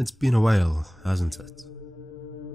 It's been a while, hasn't it?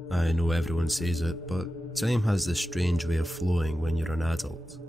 I know everyone says it, but time has this strange way of flowing when you're an adult.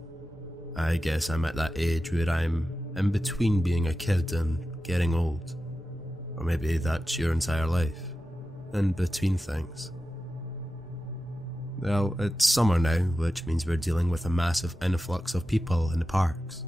I guess I'm at that age where I'm in between being a kid and getting old. Or maybe that's your entire life. In between things. Well, it's summer now, which means we're dealing with a massive influx of people in the parks.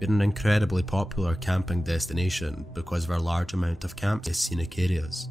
We're an incredibly popular camping destination because of our large amount of camp scenic areas.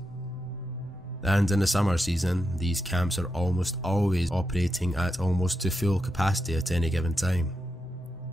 And in the summer season, these camps are almost always operating at almost to full capacity at any given time.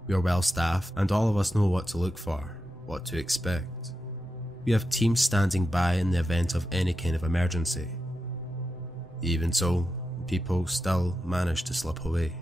We are well staffed and all of us know what to look for, what to expect. We have teams standing by in the event of any kind of emergency. Even so, people still manage to slip away.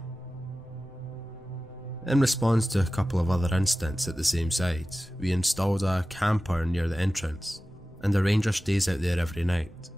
In response to a couple of other incidents at the same site, we installed a camper near the entrance, and the ranger stays out there every night.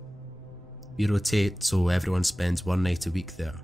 We rotate so everyone spends one night a week there.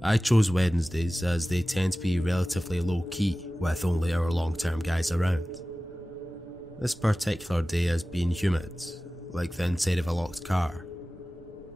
I chose Wednesdays as they tend to be relatively low key with only our long term guys around. This particular day has been humid, like the inside of a locked car.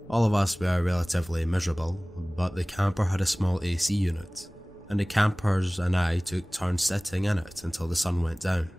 All of us were relatively miserable, but the camper had a small AC unit, and the campers and I took turns sitting in it until the sun went down.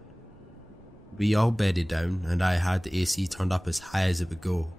We all bedded down, and I had the AC turned up as high as it would go.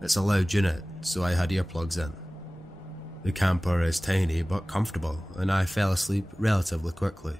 It's a loud unit, so I had earplugs in. The camper is tiny but comfortable, and I fell asleep relatively quickly.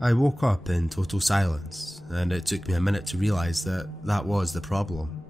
I woke up in total silence, and it took me a minute to realise that that was the problem.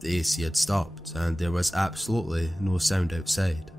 The AC had stopped, and there was absolutely no sound outside.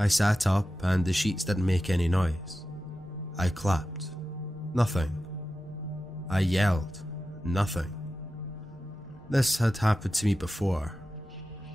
I sat up, and the sheets didn't make any noise. I clapped. Nothing. I yelled. Nothing. This had happened to me before.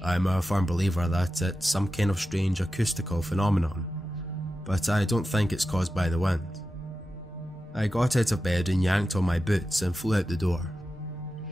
I'm a firm believer that it's some kind of strange acoustical phenomenon, but I don't think it's caused by the wind. I got out of bed and yanked on my boots and flew out the door.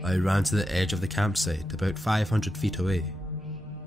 I ran to the edge of the campsite, about 500 feet away,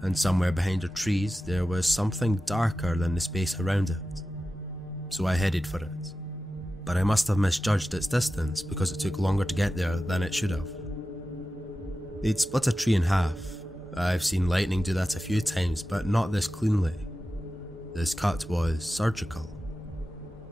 and somewhere behind the trees there was something darker than the space around it. So I headed for it. But I must have misjudged its distance because it took longer to get there than it should have. They'd split a tree in half. I've seen lightning do that a few times, but not this cleanly. This cut was surgical.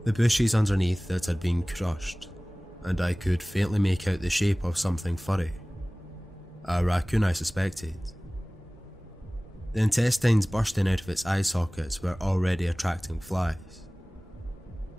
The bushes underneath it had been crushed, and I could faintly make out the shape of something furry. A raccoon, I suspected. The intestines bursting out of its eye sockets were already attracting flies.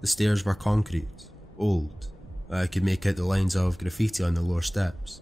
The stairs were concrete, old. I could make out the lines of graffiti on the lower steps.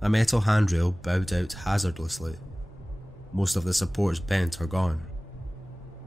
A metal handrail bowed out hazardously. Most of the supports bent or gone.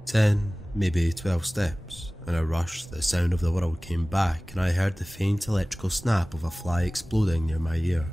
Ten, maybe twelve steps, in a rush, the sound of the world came back, and I heard the faint electrical snap of a fly exploding near my ear.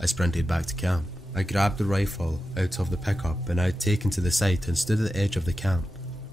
I sprinted back to camp. I grabbed the rifle out of the pickup and I'd taken to the site and stood at the edge of the camp,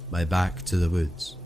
my back to the woods.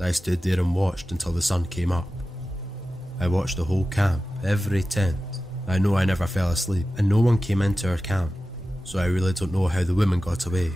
I stood there and watched until the sun came up. I watched the whole camp, every tent. I know I never fell asleep, and no one came into our camp, so I really don't know how the woman got away.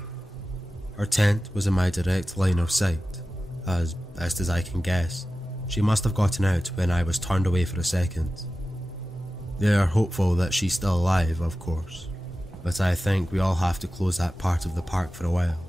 Her tent was in my direct line of sight, as best as I can guess, she must have gotten out when I was turned away for a second. They are hopeful that she's still alive, of course, but I think we all have to close that part of the park for a while.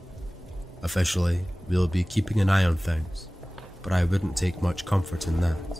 Officially, we'll be keeping an eye on things, but I wouldn't take much comfort in that.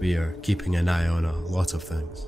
We are keeping an eye on a lot of things.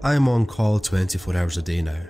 I am on call 24 hours a day now.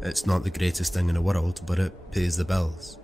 It's not the greatest thing in the world, but it pays the bills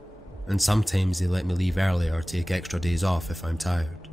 and sometimes they let me leave early or take extra days off if I'm tired.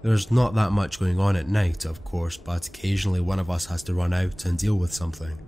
There's not that much going on at night, of course, but occasionally one of us has to run out and deal with something.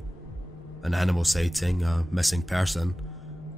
An animal sighting, a missing person,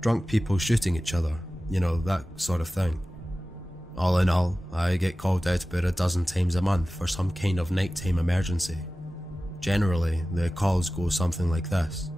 drunk people shooting each other, you know, that sort of thing. All in all, I get called out about a dozen times a month for some kind of nighttime emergency. Generally, the calls go something like this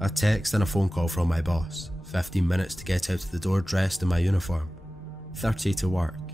a text and a phone call from my boss, 15 minutes to get out of the door dressed in my uniform, 30 to work,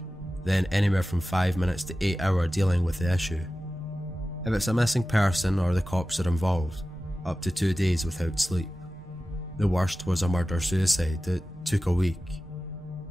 then anywhere from 5 minutes to 8 hour dealing with the issue. If it's a missing person or the cops are involved, up to 2 days without sleep. The worst was a murder suicide that took a week.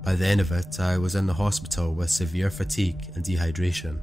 By the end of it, I was in the hospital with severe fatigue and dehydration.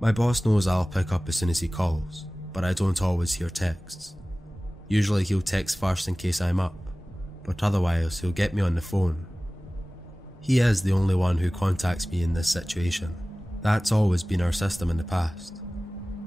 My boss knows I'll pick up as soon as he calls, but I don't always hear texts. Usually he'll text first in case I'm up, but otherwise he'll get me on the phone. He is the only one who contacts me in this situation. That's always been our system in the past.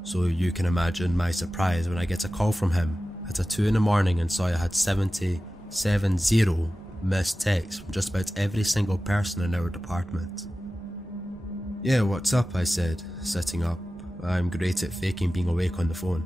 So you can imagine my surprise when I get a call from him at a 2 in the morning and saw I had 70, 70 missed texts from just about every single person in our department. Yeah, what's up? I said, sitting up. I'm great at faking being awake on the phone.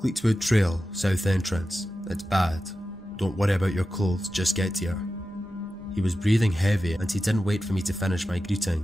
Fleetwood Trail, South Entrance. It's bad. Don't worry about your clothes, just get here. He was breathing heavy and he didn't wait for me to finish my greeting.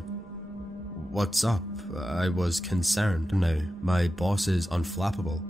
What's up? I was concerned now. My boss is unflappable.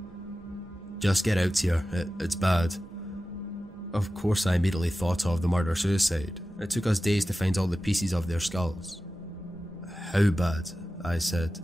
Just get out here, it, it's bad. Of course, I immediately thought of the murder suicide. It took us days to find all the pieces of their skulls. How bad? I said.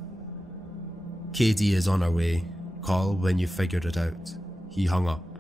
KD is on our way. Call when you figured it out. He hung up.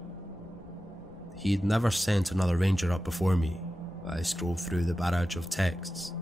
He'd never sent another ranger up before me. I scrolled through the barrage of texts.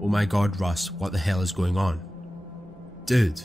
Oh my god, Russ, what the hell is going on? Dude,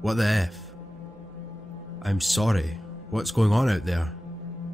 what the F? I'm sorry. What's going on out there?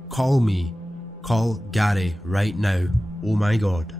Call me. Call Gary right now. Oh my god.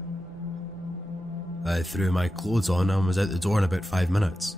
I threw my clothes on and was out the door in about 5 minutes.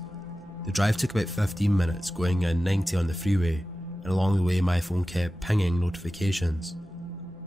The drive took about 15 minutes, going at 90 on the freeway, and along the way my phone kept pinging notifications.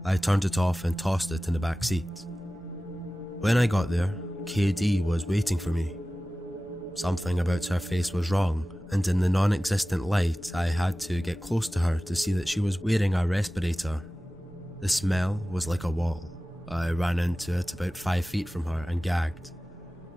I turned it off and tossed it in the back seat. When I got there, KD was waiting for me. Something about her face was wrong, and in the non existent light, I had to get close to her to see that she was wearing a respirator. The smell was like a wall. I ran into it about five feet from her and gagged.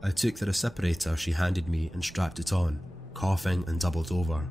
I took the respirator she handed me and strapped it on, coughing and doubled over.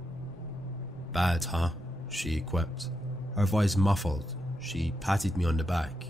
Bad, huh? She quipped. Her voice muffled. She patted me on the back.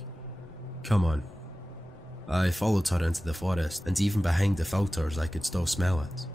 Come on. I followed her into the forest, and even behind the filters, I could still smell it.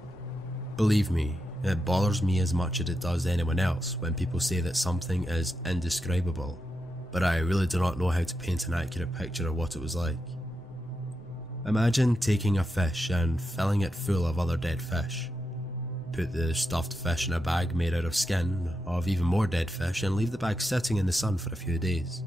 Believe me, it bothers me as much as it does anyone else when people say that something is indescribable, but I really do not know how to paint an accurate picture of what it was like. Imagine taking a fish and filling it full of other dead fish. Put the stuffed fish in a bag made out of skin of even more dead fish and leave the bag sitting in the sun for a few days.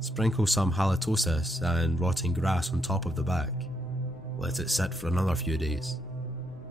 Sprinkle some halitosis and rotting grass on top of the bag. Let it sit for another few days.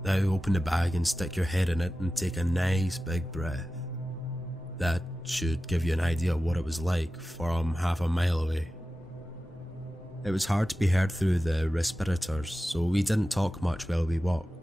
Now open the bag and stick your head in it and take a nice big breath. That should give you an idea of what it was like from half a mile away. It was hard to be heard through the respirators, so we didn't talk much while we walked.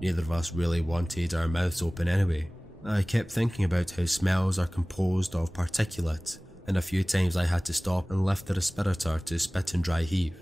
Neither of us really wanted our mouths open anyway. I kept thinking about how smells are composed of particulate, and a few times I had to stop and lift the respirator to spit and dry heave.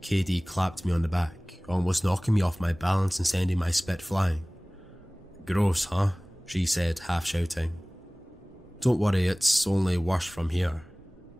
KD clapped me on the back, almost knocking me off my balance and sending my spit flying. Gross, huh? she said, half shouting. Don't worry, it's only worse from here.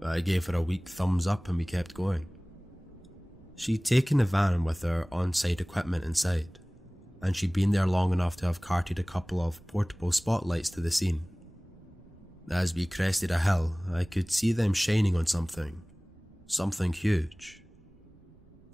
I gave her a weak thumbs up and we kept going. She'd taken the van with her on site equipment inside, and she'd been there long enough to have carted a couple of portable spotlights to the scene. As we crested a hill, I could see them shining on something. Something huge.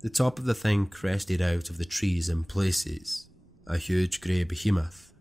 The top of the thing crested out of the trees in places, a huge grey behemoth.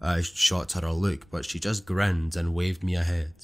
I shot her a look, but she just grinned and waved me ahead.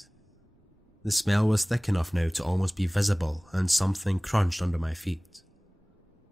The smell was thick enough now to almost be visible, and something crunched under my feet.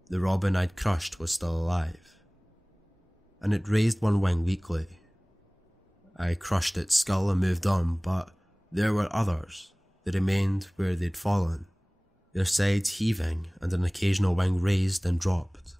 The robin I'd crushed was still alive, and it raised one wing weakly. I crushed its skull and moved on, but there were others. They remained where they'd fallen, their sides heaving and an occasional wing raised and dropped.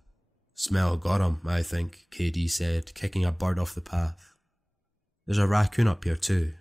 Smell got 'em, I think, KD said, kicking a bird off the path. There's a raccoon up here too.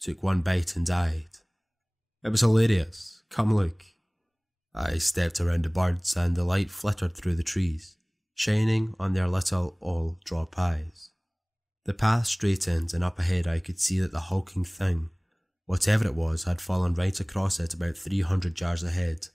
Took one bite and died. It was hilarious. Come look. I stepped around the birds and the light flittered through the trees, shining on their little all drop eyes. The path straightened and up ahead I could see that the hulking thing, whatever it was, had fallen right across it about 300 yards ahead.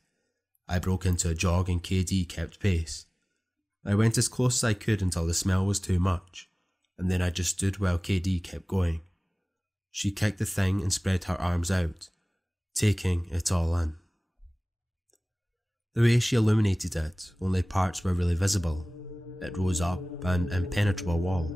I broke into a jog and KD kept pace. I went as close as I could until the smell was too much, and then I just stood while KD kept going. She kicked the thing and spread her arms out, taking it all in. The way she illuminated it, only parts were really visible. It rose up an impenetrable wall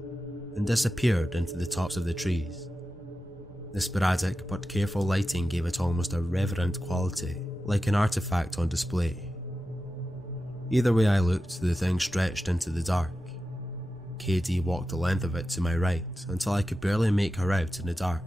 and disappeared into the tops of the trees. The sporadic but careful lighting gave it almost a reverent quality, like an artifact on display. Either way I looked, the thing stretched into the dark. KD walked the length of it to my right until I could barely make her out in the dark.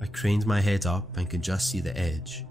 I craned my head up and could just see the edge,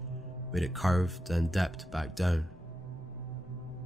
where it curved and dipped back down.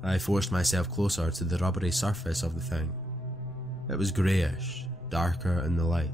I forced myself closer to the rubbery surface of the thing. It was greyish, darker in the light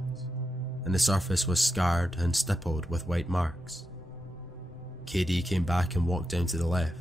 and the surface was scarred and stippled with white marks. KD came back and walked down to the left.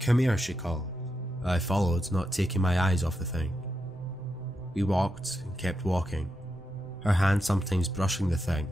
Come here, she called. I followed, not taking my eyes off the thing. We walked and kept walking, her hand sometimes brushing the thing,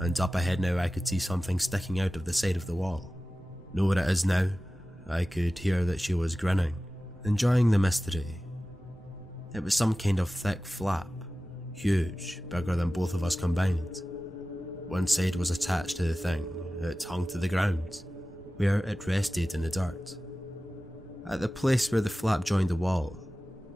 and up ahead now I could see something sticking out of the side of the wall. Know what it is now? I could hear that she was grinning, enjoying the mystery. It was some kind of thick flap, huge, bigger than both of us combined. One side was attached to the thing, it hung to the ground, where it rested in the dirt. At the place where the flap joined the wall,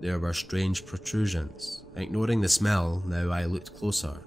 there were strange protrusions. Ignoring the smell, now I looked closer.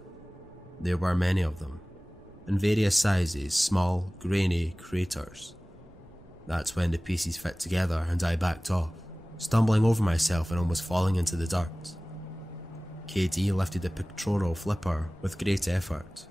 There were many of them, in various sizes, small, grainy craters. That's when the pieces fit together and I backed off, stumbling over myself and almost falling into the dirt. KD lifted the pectoral flipper with great effort.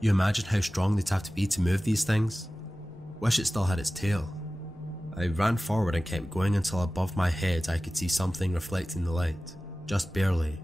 You imagine how strong they'd have to be to move these things? Wish it still had its tail. I ran forward and kept going until above my head I could see something reflecting the light, just barely.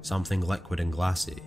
Something liquid and glassy,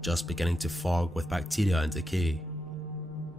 just beginning to fog with bacteria and decay.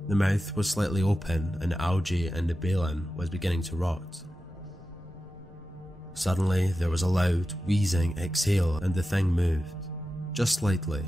The mouth was slightly open and algae in the baleen was beginning to rot. Suddenly, there was a loud, wheezing exhale and the thing moved. Just slightly.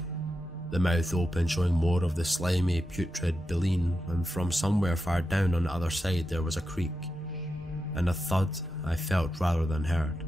The mouth opened, showing more of the slimy, putrid baleen, and from somewhere far down on the other side there was a creak, and a thud I felt rather than heard.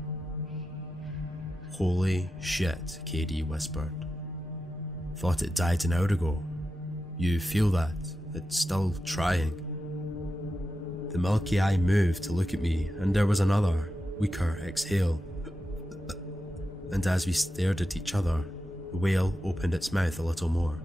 Holy shit, KD whispered. Thought it died an hour ago. You feel that? It's still trying. The milky eye moved to look at me, and there was another, weaker exhale. And as we stared at each other, the whale opened its mouth a little more,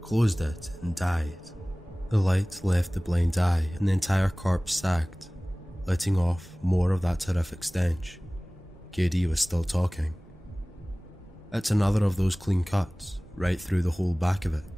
closed it, and died. The light left the blind eye, and the entire corpse sagged, letting off more of that terrific stench. KD was still talking. It's another of those clean cuts, right through the whole back of it.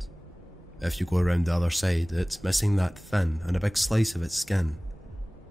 If you go around the other side, it's missing that fin and a big slice of its skin,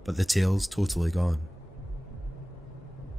but the tail's totally gone.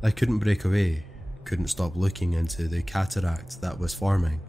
I couldn't break away, couldn't stop looking into the cataract that was forming.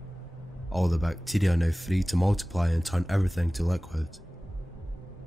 All the bacteria now free to multiply and turn everything to liquid.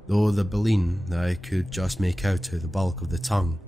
Though the baleen I could just make out the bulk of the tongue,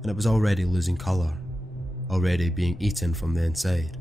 and it was already losing colour, already being eaten from the inside,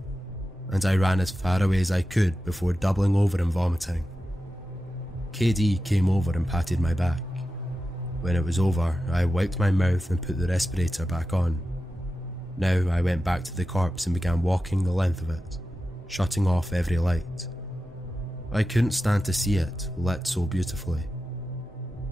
and I ran as far away as I could before doubling over and vomiting. KD came over and patted my back. When it was over, I wiped my mouth and put the respirator back on. Now I went back to the corpse and began walking the length of it, shutting off every light. I couldn't stand to see it lit so beautifully.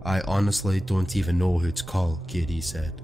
I honestly don't even know who to call, KD said.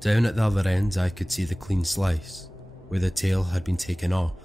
Down at the other end, I could see the clean slice, where the tail had been taken off.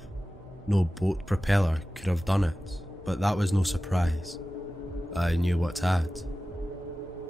No boat propeller could have done it, but that was no surprise. I knew what had.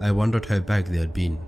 I wondered how big they had been,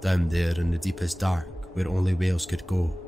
down there in the deepest dark, where only whales could go.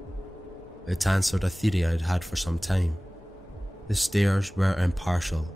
It answered a theory I'd had for some time. The stairs were impartial.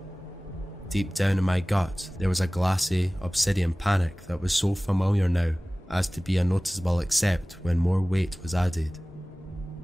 Deep down in my gut, there was a glassy, obsidian panic that was so familiar now as to be unnoticeable except when more weight was added.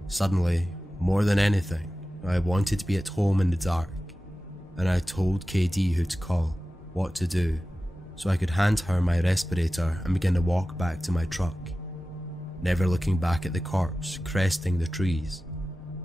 Suddenly, more than anything, I wanted to be at home in the dark, and I told KD who to call, what to do, so I could hand her my respirator and begin to walk back to my truck never looking back at the corpse cresting the trees,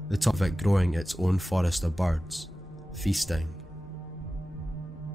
the top of it growing its own forest of birds, feasting.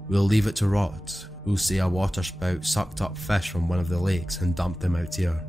We'll leave it to rot. We'll see a waterspout sucked up fish from one of the lakes and dumped them out here.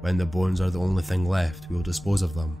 When the bones are the only thing left, we'll dispose of them,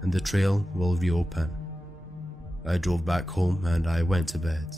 and the trail will reopen. I drove back home and I went to bed.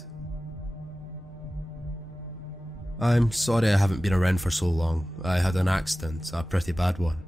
I'm sorry I haven't been around for so long. I had an accident, a pretty bad one.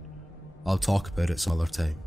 I'll talk about it some other time.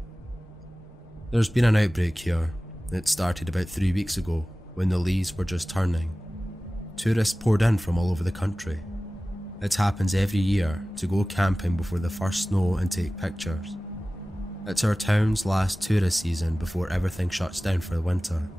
There's been an outbreak here. It started about three weeks ago when the leaves were just turning. Tourists poured in from all over the country. It happens every year to go camping before the first snow and take pictures. It's our town's last tourist season before everything shuts down for the winter,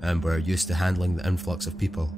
and we're used to handling the influx of people.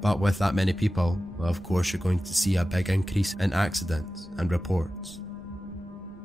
But with that many people, of course, you're going to see a big increase in accidents and reports.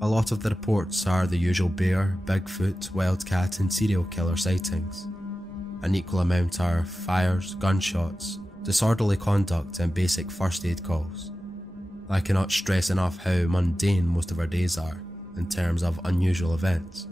A lot of the reports are the usual bear, Bigfoot, wildcat, and serial killer sightings. An equal amount are fires, gunshots, disorderly conduct, and basic first aid calls. I cannot stress enough how mundane most of our days are in terms of unusual events.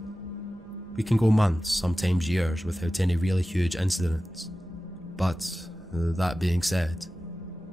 We can go months, sometimes years, without any really huge incidents. But, uh, that being said,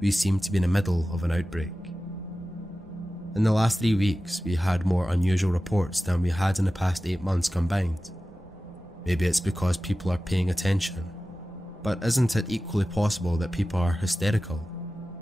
we seem to be in the middle of an outbreak. In the last three weeks, we had more unusual reports than we had in the past eight months combined. Maybe it's because people are paying attention, but isn't it equally possible that people are hysterical?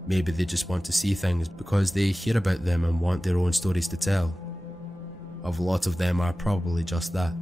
Maybe they just want to see things because they hear about them and want their own stories to tell. Of a lot of them are probably just that.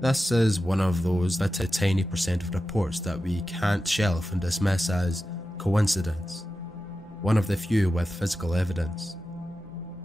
This is one of those that a tiny percent of reports that we can't shelf and dismiss as coincidence. One of the few with physical evidence.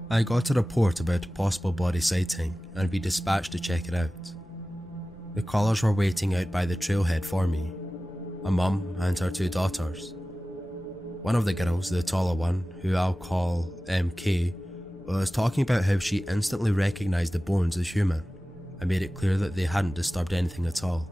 I got a report about a possible body sighting and we dispatched to check it out. The callers were waiting out by the trailhead for me, a mum and her two daughters. One of the girls, the taller one, who I'll call MK, was talking about how she instantly recognised the bones as human and made it clear that they hadn't disturbed anything at all.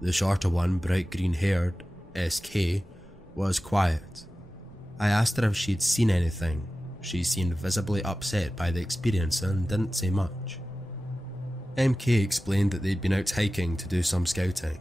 The shorter one, bright green haired, SK, was quiet. I asked her if she'd seen anything, she seemed visibly upset by the experience and didn't say much. MK explained that they'd been out hiking to do some scouting.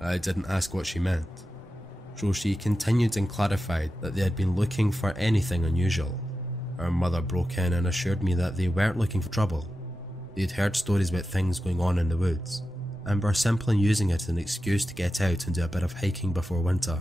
I didn't ask what she meant. So she continued and clarified that they had been looking for anything unusual. Her mother broke in and assured me that they weren't looking for trouble. They'd heard stories about things going on in the woods, and were simply using it as an excuse to get out and do a bit of hiking before winter.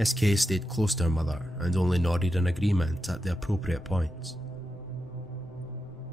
SK stayed close to her mother and only nodded in agreement at the appropriate points.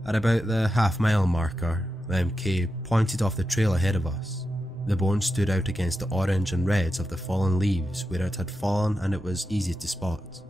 At about the half mile marker, MK pointed off the trail ahead of us. The bone stood out against the orange and reds of the fallen leaves where it had fallen and it was easy to spot.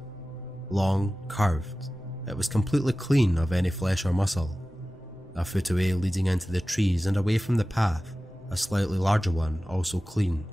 Long, curved, it was completely clean of any flesh or muscle. A foot away leading into the trees and away from the path, a slightly larger one, also clean,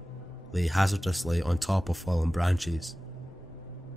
lay hazardously on top of fallen branches.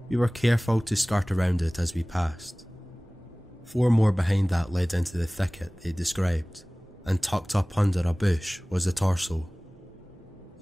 We were careful to skirt around it as we passed. Four more behind that led into the thicket they described, and tucked up under a bush was the torso.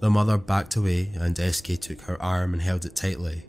The mother backed away and SK took her arm and held it tightly.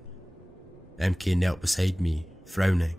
MK knelt beside me, frowning.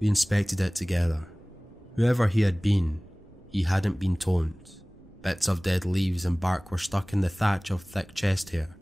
We inspected it together. Whoever he had been, he hadn't been toned. Bits of dead leaves and bark were stuck in the thatch of thick chest hair.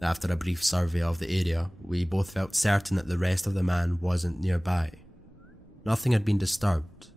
After a brief survey of the area, we both felt certain that the rest of the man wasn't nearby. Nothing had been disturbed.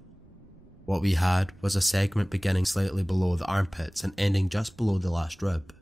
What we had was a segment beginning slightly below the armpits and ending just below the last rib.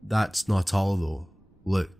That's not all though. Look.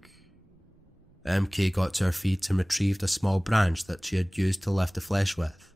MK got to her feet and retrieved a small branch that she had used to lift the flesh with.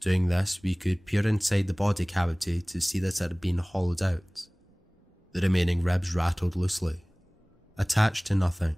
Doing this, we could peer inside the body cavity to see that it had been hollowed out. The remaining ribs rattled loosely, attached to nothing.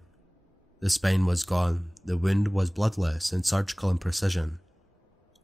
The spine was gone, the wound was bloodless and surgical in precision.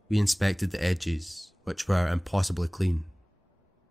We inspected the edges, which were impossibly clean.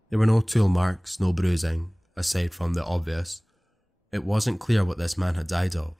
There were no tool marks, no bruising, aside from the obvious. It wasn't clear what this man had died of.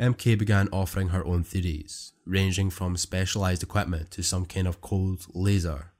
MK began offering her own theories, ranging from specialized equipment to some kind of cold laser,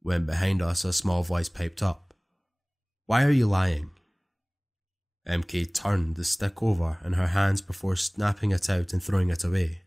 when behind us a small voice piped up. Why are you lying? MK turned the stick over in her hands before snapping it out and throwing it away.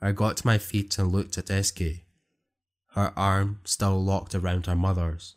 I got to my feet and looked at SK, her arm still locked around her mother's.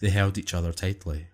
They held each other tightly.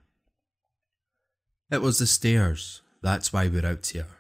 It was the stairs, that's why we're out here.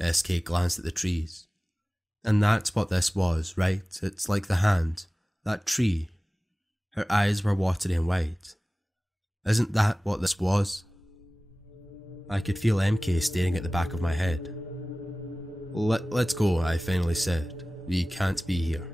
SK glanced at the trees. And that's what this was, right? It's like the hand. That tree. Her eyes were watery and white. Isn't that what this was? I could feel MK staring at the back of my head. Let, let's go, I finally said. We can't be here.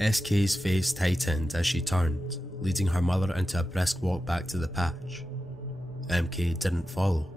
SK's face tightened as she turned, leading her mother into a brisk walk back to the patch. MK didn't follow.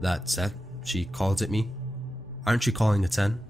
That's it, she called at me. Aren't you calling it in?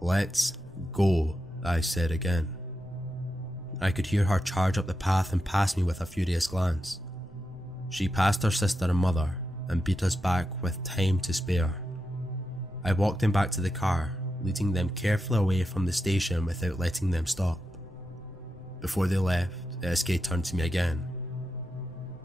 Let's go, I said again. I could hear her charge up the path and pass me with a furious glance. She passed her sister and mother and beat us back with time to spare. I walked them back to the car, leading them carefully away from the station without letting them stop. Before they left, SK turned to me again.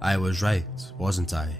I was right, wasn't I?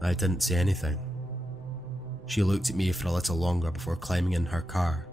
I didn't say anything. She looked at me for a little longer before climbing in her car.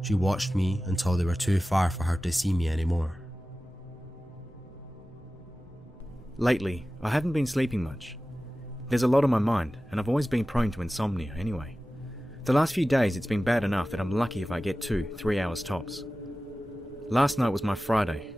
She watched me until they were too far for her to see me anymore. Lately, I haven't been sleeping much. There's a lot on my mind, and I've always been prone to insomnia anyway. The last few days, it's been bad enough that I'm lucky if I get two, three hours tops. Last night was my Friday,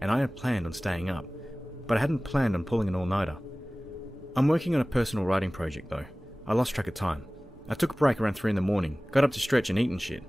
and I had planned on staying up, but I hadn't planned on pulling an all nighter. I'm working on a personal writing project though. I lost track of time. I took a break around 3 in the morning, got up to stretch and eat and shit.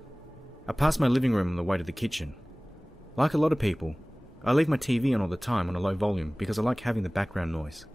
I passed my living room on the way to the kitchen. Like a lot of people, I leave my TV on all the time on a low volume because I like having the background noise.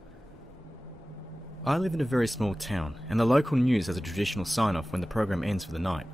I live in a very small town, and the local news has a traditional sign off when the program ends for the night.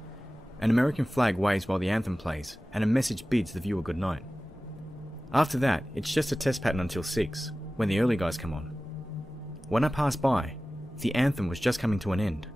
An American flag waves while the anthem plays, and a message bids the viewer good night. After that, it's just a test pattern until 6, when the early guys come on. When I passed by, the anthem was just coming to an end.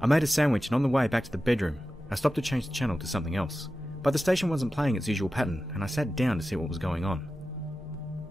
I made a sandwich, and on the way back to the bedroom, I stopped to change the channel to something else, but the station wasn't playing its usual pattern, and I sat down to see what was going on.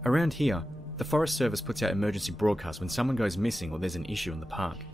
Around here, the Forest Service puts out emergency broadcasts when someone goes missing or there's an issue in the park.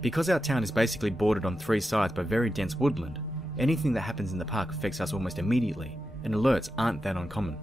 Because our town is basically bordered on three sides by very dense woodland, anything that happens in the park affects us almost immediately, and alerts aren't that uncommon.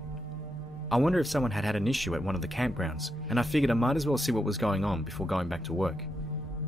I wonder if someone had had an issue at one of the campgrounds, and I figured I might as well see what was going on before going back to work.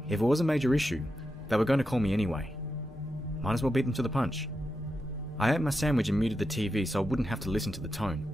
If it was a major issue, they were going to call me anyway. Might as well beat them to the punch. I ate my sandwich and muted the TV so I wouldn't have to listen to the tone.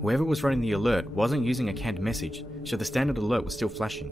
Whoever was running the alert wasn't using a canned message, so the standard alert was still flashing.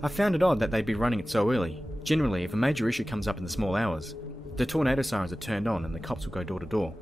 I found it odd that they'd be running it so early. Generally, if a major issue comes up in the small hours, the tornado sirens are turned on and the cops will go door to door.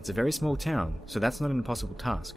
It's a very small town, so that's not an impossible task.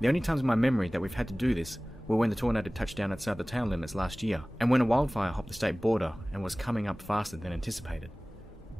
The only times in my memory that we've had to do this were when the tornado touched down outside the town limits last year, and when a wildfire hopped the state border and was coming up faster than anticipated.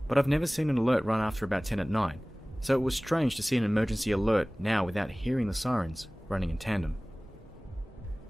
But I've never seen an alert run after about 10 at night, so it was strange to see an emergency alert now without hearing the sirens running in tandem.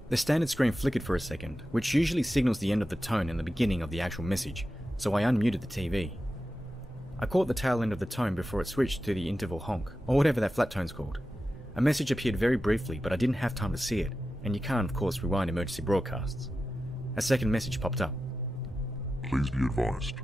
The standard screen flickered for a second, which usually signals the end of the tone and the beginning of the actual message, so I unmuted the TV. I caught the tail end of the tone before it switched to the interval honk, or whatever that flat tone's called. A message appeared very briefly, but I didn't have time to see it, and you can't, of course, rewind emergency broadcasts. A second message popped up. Please be advised.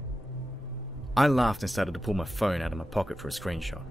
I laughed and started to pull my phone out of my pocket for a screenshot.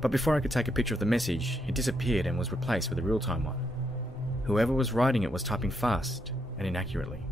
But before I could take a picture of the message, it disappeared and was replaced with a real time one. Whoever was writing it was typing fast and inaccurately.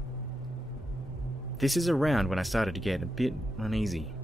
This is around when I started to get a bit uneasy.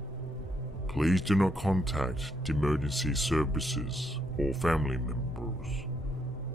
Please do not contact the emergency services or family members.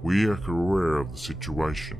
We are aware of the situation.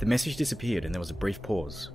The message disappeared and there was a brief pause.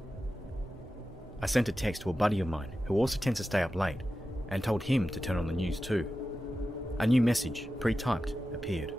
I sent a text to a buddy of mine who also tends to stay up late and told him to turn on the news too. A new message, pre typed, appeared.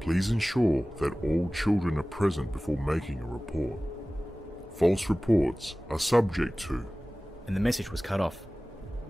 Please ensure that all children are present before making a report. False reports are subject to. And the message was cut off.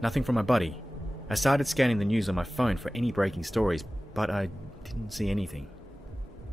Nothing from my buddy. I started scanning the news on my phone for any breaking stories, but I didn't see anything.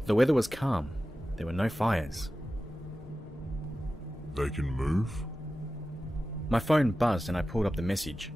The weather was calm. There were no fires. They can move? My phone buzzed and I pulled up the message.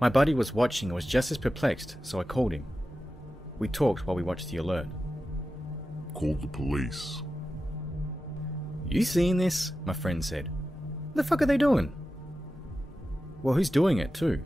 My buddy was watching and was just as perplexed, so I called him. We talked while we watched the alert. Call the police. You seeing this? My friend said. What the fuck are they doing? Well, who's doing it, too?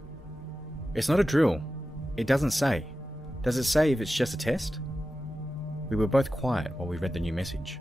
It's not a drill. It doesn't say. Does it say if it's just a test? We were both quiet while we read the new message.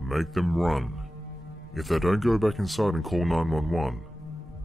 Make them run. If they don't go back inside and call 911,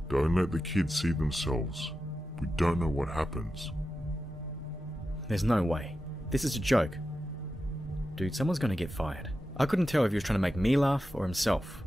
don't let the kids see themselves. We don't know what happens. There's no way. This is a joke. dude, someone's gonna get fired. I couldn't tell if he was trying to make me laugh or himself.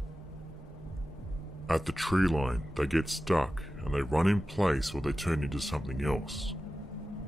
At the tree line, they get stuck and they run in place or they turn into something else.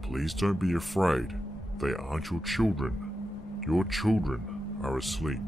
Please don't be afraid. They aren't your children. Your children are asleep.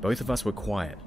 Both of us were quiet.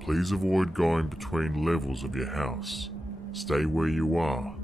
Please avoid going between levels of your house. Stay where you are.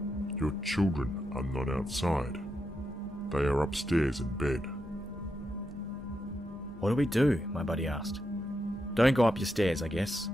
Your children are not outside. They are upstairs in bed. What do we do? my buddy asked. Don't go up your stairs, I guess.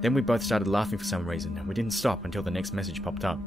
Then we both started laughing for some reason, and we didn't stop until the next message popped up.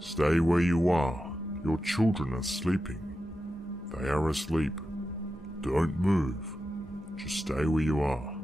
Stay where you are. Your children are sleeping. They are asleep. Don't move. Just stay where you are.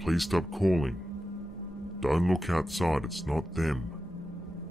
Please stop calling. Don't look outside, it's not them.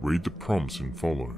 Read the prompts and follow.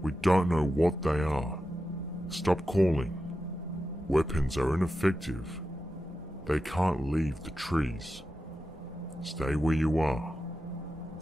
We don't know what they are. Stop calling. Weapons are ineffective. They can't leave the trees. Stay where you are.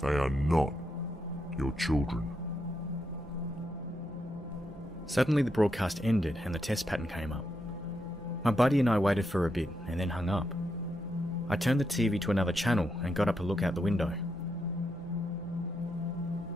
They are not your children. Suddenly, the broadcast ended and the test pattern came up. My buddy and I waited for a bit and then hung up. I turned the TV to another channel and got up to look out the window.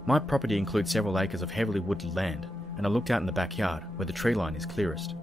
My property includes several acres of heavily wooded land, and I looked out in the backyard where the tree line is clearest.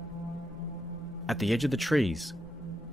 At the edge of the trees,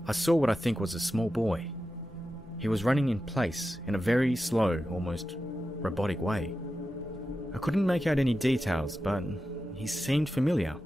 I saw what I think was a small boy. He was running in place in a very slow, almost robotic way. I couldn't make out any details, but he seemed familiar.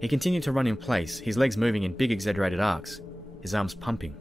He continued to run in place, his legs moving in big exaggerated arcs, his arms pumping.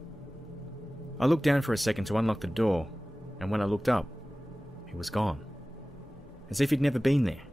I looked down for a second to unlock the door, and when I looked up, he was gone. As if he'd never been there.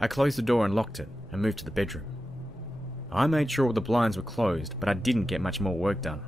I closed the door and locked it, and moved to the bedroom. I made sure all the blinds were closed, but I didn't get much more work done.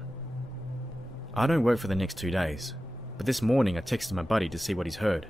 I don't work for the next two days, but this morning I texted my buddy to see what he's heard.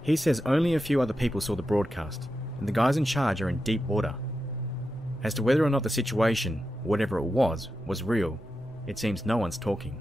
He says only a few other people saw the broadcast, and the guys in charge are in deep water. As to whether or not the situation, whatever it was, was real, it seems no one's talking.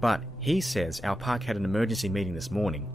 But he says our park had an emergency meeting this morning.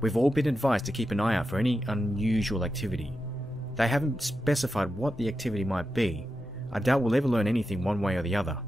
We've all been advised to keep an eye out for any unusual activity. They haven't specified what the activity might be. I doubt we'll ever learn anything one way or the other.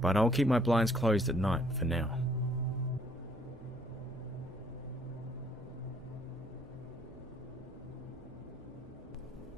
But I'll keep my blinds closed at night for now.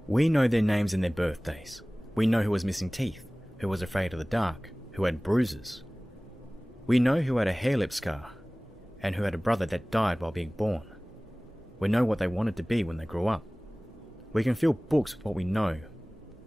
We know their names and their birthdays. We know who was missing teeth, who was afraid of the dark, who had bruises. We know who had a hare lip scar, and who had a brother that died while being born. We know what they wanted to be when they grew up. We can fill books with what we know,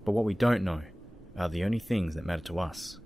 but what we don't know are the only things that matter to us.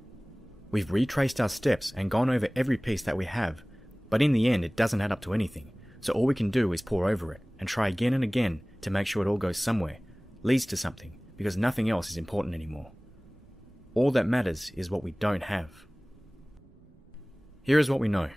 We've retraced our steps and gone over every piece that we have, but in the end it doesn't add up to anything, so all we can do is pore over it and try again and again to make sure it all goes somewhere leads to something because nothing else is important anymore. All that matters is what we don't have. Here is what we know.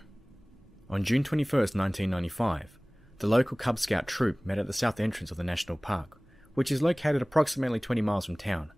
On June 21st, 1995, the local Cub Scout troop met at the south entrance of the national park, which is located approximately 20 miles from town.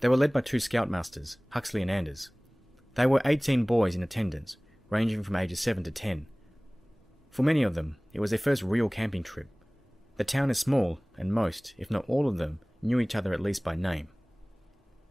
They were led by two scoutmasters, Huxley and Anders. They were 18 boys in attendance, ranging from ages 7 to 10. For many of them, it was their first real camping trip, the town is small, and most, if not all of them, knew each other at least by name.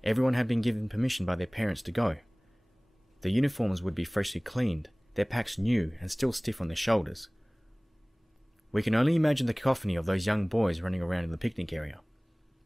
Everyone had been given permission by their parents to go. Their uniforms would be freshly cleaned, their packs new and still stiff on their shoulders. We can only imagine the cacophony of those young boys running around in the picnic area.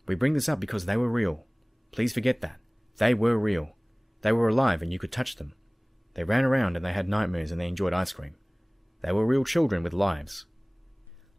We bring this up because they were real. Please forget that. They were real. They were alive and you could touch them. They ran around and they had nightmares and they enjoyed ice cream. They were real children with lives.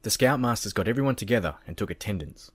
The scoutmasters got everyone together and took attendance.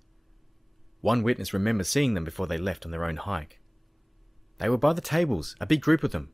One witness remembers seeing them before they left on their own hike. They were by the tables, a big group of them.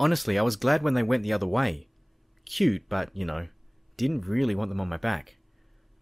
Honestly, I was glad when they went the other way. Cute, but, you know, didn't really want them on my back.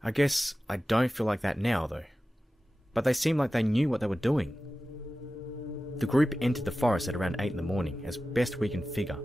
I guess I don't feel like that now, though. But they seemed like they knew what they were doing. The group entered the forest at around 8 in the morning, as best we can figure.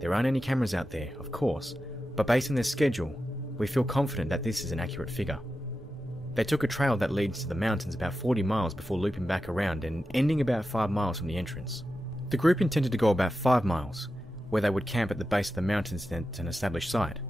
There aren't any cameras out there, of course, but based on their schedule, we feel confident that this is an accurate figure. They took a trail that leads to the mountains about 40 miles before looping back around and ending about 5 miles from the entrance. The group intended to go about 5 miles, where they would camp at the base of the mountains at an established site.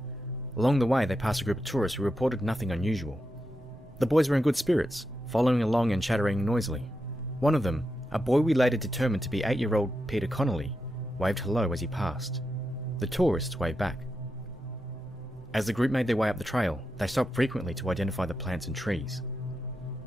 Along the way, they passed a group of tourists who reported nothing unusual. The boys were in good spirits, following along and chattering noisily. One of them, a boy we later determined to be eight year old Peter Connolly, waved hello as he passed. The tourists waved back. As the group made their way up the trail, they stopped frequently to identify the plants and trees.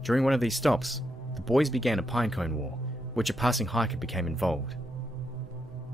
During one of these stops, the boys began a pinecone war, which a passing hiker became involved.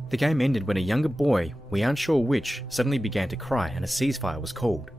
The game ended when a younger boy, we aren't sure which, suddenly began to cry and a ceasefire was called.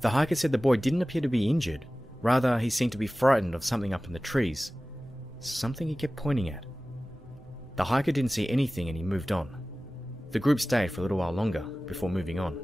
The hiker said the boy didn't appear to be injured, rather, he seemed to be frightened of something up in the trees. Something he kept pointing at. The hiker didn't see anything and he moved on. The group stayed for a little while longer before moving on.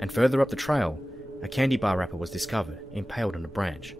And further up the trail, a candy bar wrapper was discovered, impaled on a branch.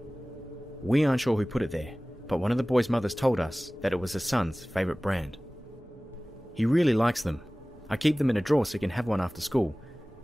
We aren't sure who put it there, but one of the boys' mothers told us that it was his son's favourite brand. He really likes them. I keep them in a drawer so he can have one after school.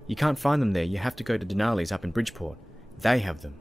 You can't find them there, you have to go to Denali's up in Bridgeport. They have them.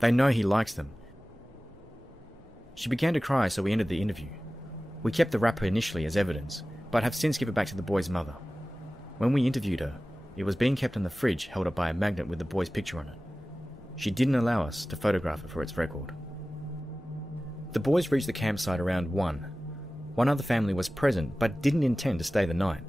They know he likes them. She began to cry, so we ended the interview. We kept the wrapper initially as evidence, but have since given it back to the boy's mother. When we interviewed her, it was being kept in the fridge held up by a magnet with the boy's picture on it. She didn't allow us to photograph it for its record. The boys reached the campsite around 1. One other family was present but didn't intend to stay the night.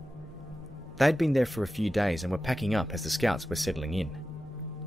They had been there for a few days and were packing up as the scouts were settling in.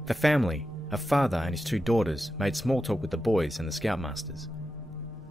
The family, a father and his two daughters, made small talk with the boys and the scoutmasters.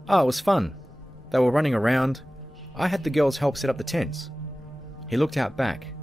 Oh, it was fun. They were running around. I had the girls help set up the tents. He looked out back.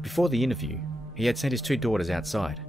Before the interview, he had sent his two daughters outside.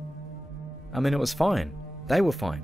I mean, it was fine. They were fine.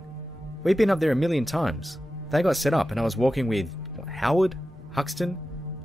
We'd been up there a million times. They got set up, and I was walking with what, Howard? Huxton?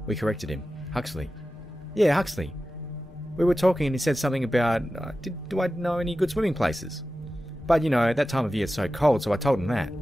We corrected him. Huxley. Yeah, Huxley. We were talking, and he said something about uh, did, do I know any good swimming places? But you know, that time of year it's so cold, so I told him that.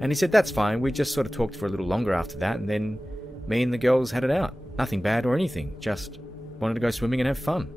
And he said that's fine. We just sort of talked for a little longer after that, and then me and the girls had it out. Nothing bad or anything, just wanted to go swimming and have fun.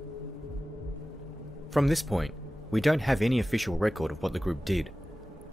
From this point, we don't have any official record of what the group did.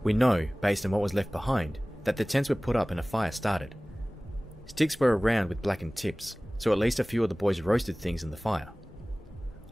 We know, based on what was left behind, that the tents were put up and a fire started. Sticks were around with blackened tips, so at least a few of the boys roasted things in the fire.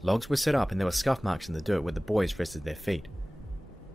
Logs were set up and there were scuff marks in the dirt where the boys rested their feet.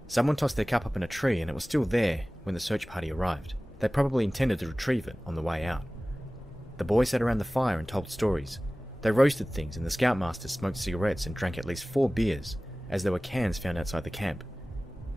Someone tossed their cup up in a tree and it was still there when the search party arrived. They probably intended to retrieve it on the way out. The boys sat around the fire and told stories. They roasted things and the scoutmaster smoked cigarettes and drank at least four beers, as there were cans found outside the camp.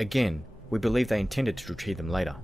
Again, we believe they intended to retrieve them later.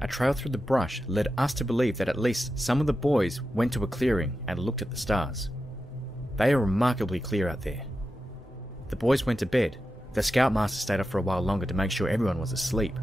A trail through the brush led us to believe that at least some of the boys went to a clearing and looked at the stars. They are remarkably clear out there. The boys went to bed, the scoutmaster stayed up for a while longer to make sure everyone was asleep.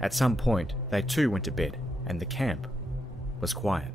At some point, they too went to bed, and the camp was quiet.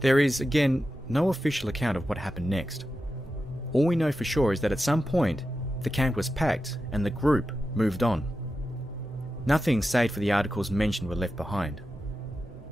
There is, again, no official account of what happened next. All we know for sure is that at some point, the camp was packed and the group moved on. Nothing save for the articles mentioned were left behind.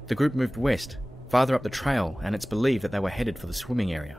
The group moved west, farther up the trail, and it's believed that they were headed for the swimming area.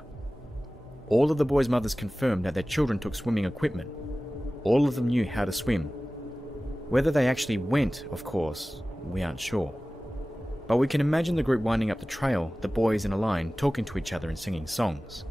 All of the boys' mothers confirmed that their children took swimming equipment. All of them knew how to swim. Whether they actually went, of course, we aren't sure. But we can imagine the group winding up the trail, the boys in a line, talking to each other and singing songs.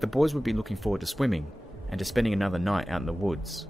The boys would be looking forward to swimming and to spending another night out in the woods.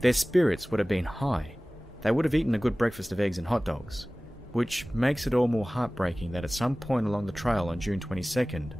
Their spirits would have been high. They would have eaten a good breakfast of eggs and hot dogs, which makes it all more heartbreaking that at some point along the trail on June 22nd,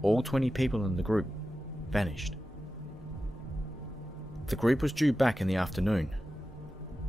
all 20 people in the group vanished. The group was due back in the afternoon.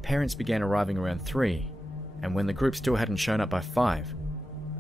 Parents began arriving around 3, and when the group still hadn't shown up by 5,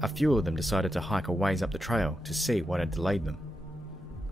a few of them decided to hike a ways up the trail to see what had delayed them.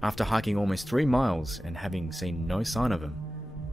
After hiking almost 3 miles and having seen no sign of him,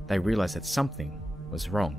they realized that something was wrong,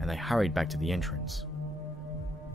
and they hurried back to the entrance.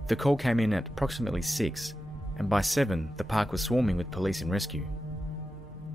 The call came in at approximately 6, and by 7, the park was swarming with police and rescue.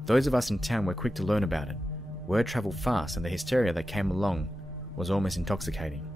Those of us in town were quick to learn about it. Word travelled fast, and the hysteria that came along was almost intoxicating.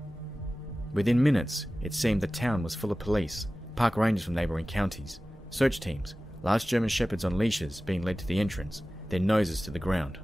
Within minutes, it seemed the town was full of police, park rangers from neighbouring counties, search teams, large German shepherds on leashes being led to the entrance, their noses to the ground.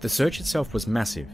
The search itself was massive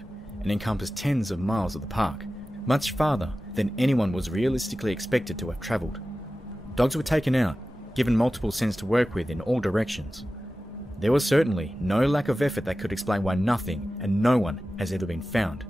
and encompassed tens of miles of the park, much farther than anyone was realistically expected to have travelled. Dogs were taken out, given multiple scents to work with in all directions. There was certainly no lack of effort that could explain why nothing and no one has ever been found.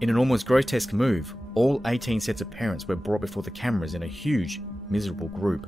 In an almost grotesque move, all 18 sets of parents were brought before the cameras in a huge, miserable group.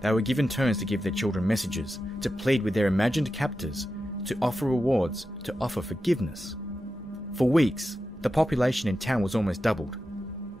They were given turns to give their children messages, to plead with their imagined captors, to offer rewards, to offer forgiveness. For weeks, the population in town was almost doubled.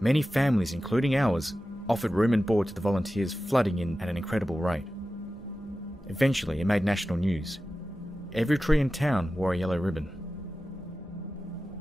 Many families, including ours, offered room and board to the volunteers flooding in at an incredible rate. Eventually, it made national news. Every tree in town wore a yellow ribbon.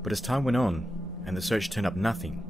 But as time went on, and the search turned up nothing,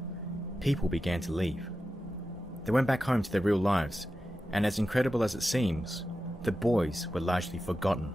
people began to leave. They went back home to their real lives, and as incredible as it seems, the boys were largely forgotten.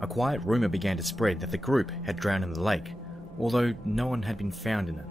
A quiet rumour began to spread that the group had drowned in the lake, although no one had been found in it.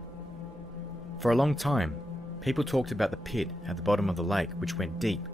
For a long time, people talked about the pit at the bottom of the lake, which went deep,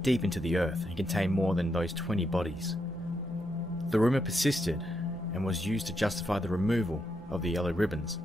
deep into the earth and contained more than those 20 bodies. The rumour persisted and was used to justify the removal of the yellow ribbons,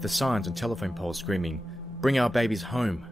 the signs on telephone poles screaming, Bring our babies home!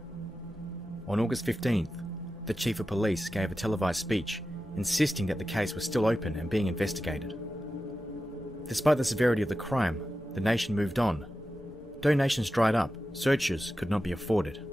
On August 15th, the Chief of Police gave a televised speech insisting that the case was still open and being investigated. Despite the severity of the crime, the nation moved on. Donations dried up, searches could not be afforded.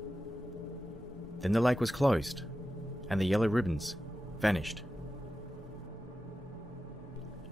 Then the lake was closed, and the yellow ribbons vanished.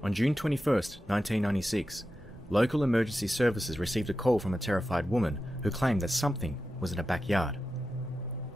On June 21, 1996, local emergency services received a call from a terrified woman who claimed that something was in her backyard.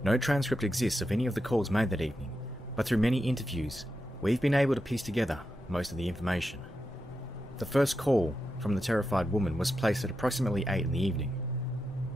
No transcript exists of any of the calls made that evening, but through many interviews, we've been able to piece together most of the information. The first call from the terrified woman was placed at approximately 8 in the evening.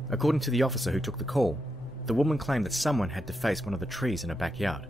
According to the officer who took the call, the woman claimed that someone had defaced one of the trees in her backyard.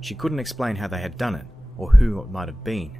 She couldn't explain how they had done it or who it might have been,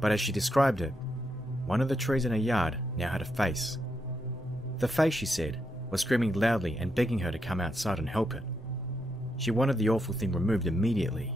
but as she described it, one of the trees in her yard now had a face. The face, she said, was screaming loudly and begging her to come outside and help it. She wanted the awful thing removed immediately.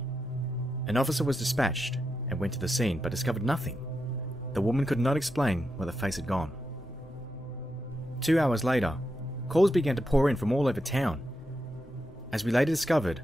An officer was dispatched and went to the scene but discovered nothing. The woman could not explain where the face had gone. Two hours later, calls began to pour in from all over town. As we later discovered,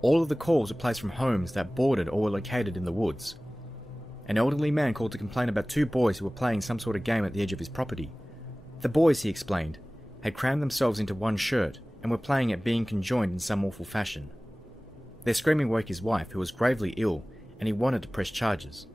all of the calls were placed from homes that bordered or were located in the woods. An elderly man called to complain about two boys who were playing some sort of game at the edge of his property. The boys, he explained, had crammed themselves into one shirt and were playing at being conjoined in some awful fashion. Their screaming woke his wife, who was gravely ill, and he wanted to press charges.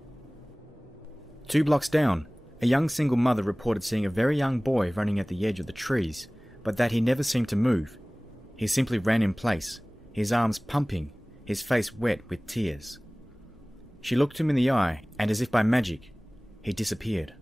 Two blocks down, a young single mother reported seeing a very young boy running at the edge of the trees, but that he never seemed to move. He simply ran in place, his arms pumping, his face wet with tears. She looked him in the eye, and as if by magic, he disappeared.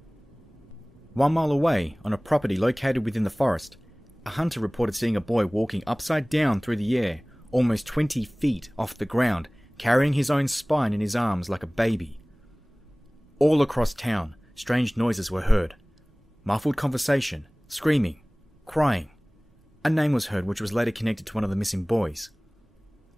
One mile away, on a property located within the forest, a hunter reported seeing a boy walking upside down through the air, almost 20 feet off the ground, carrying his own spine in his arms like a baby. All across town, strange noises were heard muffled conversation, screaming, crying. A name was heard which was later connected to one of the missing boys.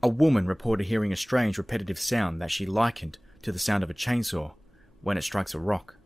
A woman reported hearing a strange repetitive sound that she likened to the sound of a chainsaw when it strikes a rock.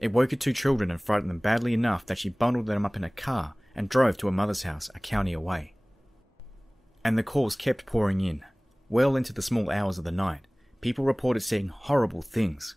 It woke her two children and frightened them badly enough that she bundled them up in a car and drove to her mother's house a county away. And the calls kept pouring in. Well into the small hours of the night, people reported seeing horrible things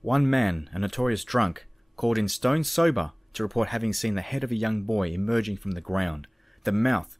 one man, a notorious drunk, called in stone sober to report having seen the head of a young boy emerging from the ground, the mouth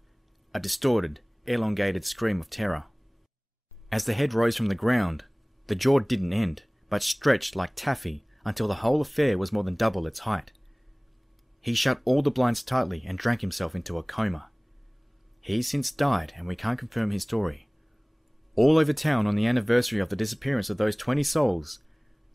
a distorted, elongated scream of terror. As the head rose from the ground, the jaw didn't end, but stretched like taffy until the whole affair was more than double its height. He shut all the blinds tightly and drank himself into a coma. He's since died, and we can't confirm his story. All over town on the anniversary of the disappearance of those 20 souls,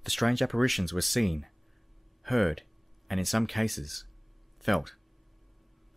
the strange apparitions were seen, heard, and in some cases, felt.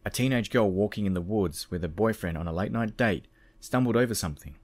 A teenage girl walking in the woods with her boyfriend on a late night date stumbled over something.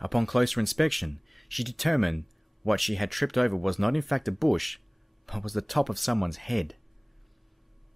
Upon closer inspection, she determined what she had tripped over was not in fact a bush, but was the top of someone's head.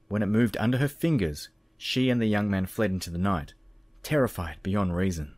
When it moved under her fingers, she and the young man fled into the night, terrified beyond reason.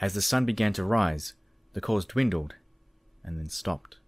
As the sun began to rise, the calls dwindled and then stopped.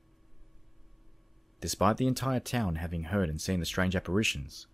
Despite the entire town having heard and seen the strange apparitions,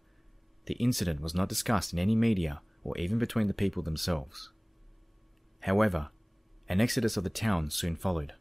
the incident was not discussed in any media or even between the people themselves. However, an exodus of the town soon followed.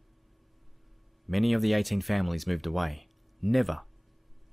Many of the 18 families moved away, never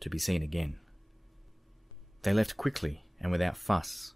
to be seen again. They left quickly and without fuss.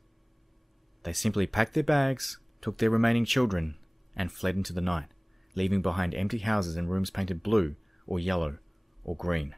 They simply packed their bags, took their remaining children, and fled into the night, leaving behind empty houses and rooms painted blue or yellow or green.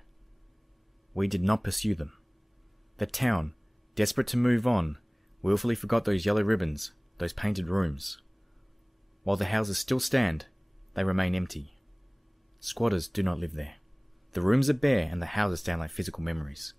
We did not pursue them. The town, desperate to move on, willfully forgot those yellow ribbons, those painted rooms. While the houses still stand, they remain empty. Squatters do not live there. The rooms are bare and the houses stand like physical memories.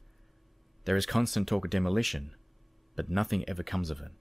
There is constant talk of demolition, but nothing ever comes of it.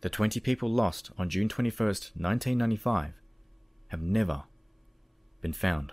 The 20 people lost on June 21st, 1995 have never been found.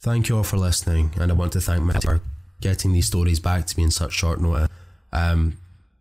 Thank you all for listening, and I want to thank Matt for getting these stories back to me in such short notice. Um,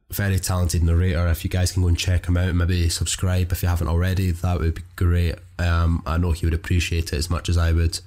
very talented narrator. If you guys can go and check him out, maybe subscribe if you haven't already, that would be great. Um, I know he would appreciate it as much as I would.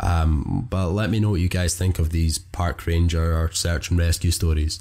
Um, but let me know what you guys think of these park ranger or search and rescue stories.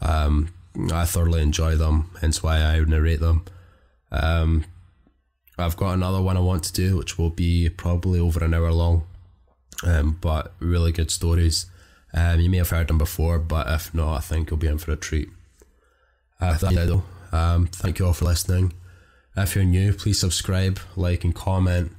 Um, I thoroughly enjoy them, hence why I narrate them. Um, I've got another one I want to do, which will be probably over an hour long, um, but really good stories. Um, you may have heard them before, but if not, I think you'll be in for a treat. Uh, that's it though. Um, thank you all for listening. If you're new, please subscribe, like, and comment.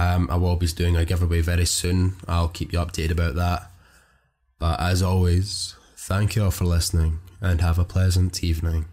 Um, I will be doing a giveaway very soon. I'll keep you updated about that. But as always, thank you all for listening and have a pleasant evening.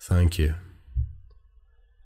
Thank you.